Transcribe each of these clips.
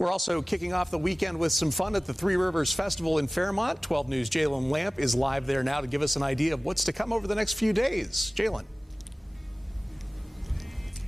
We're also kicking off the weekend with some fun at the Three Rivers Festival in Fairmont. 12 News Jalyn Lamp is live there now to give us an idea of what's to come over the next few days. Jalyn.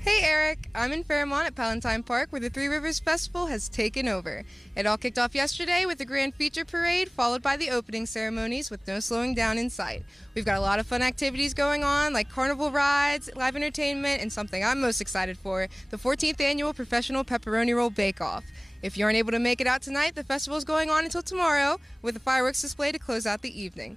Hey Eric, I'm in Fairmont at Palatine Park where the Three Rivers Festival has taken over. It all kicked off yesterday with the grand feature parade followed by the opening ceremonies with no slowing down in sight. We've got a lot of fun activities going on like carnival rides, live entertainment, and something I'm most excited for, the 14th annual Professional Pepperoni Roll Bake Off. If you aren't able to make it out tonight, the festival is going on until tomorrow with a fireworks display to close out the evening.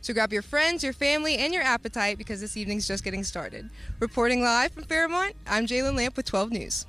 So grab your friends, your family, and your appetite because this evening's just getting started. Reporting live from Fairmont, I'm Jalyn Lamp with 12 News.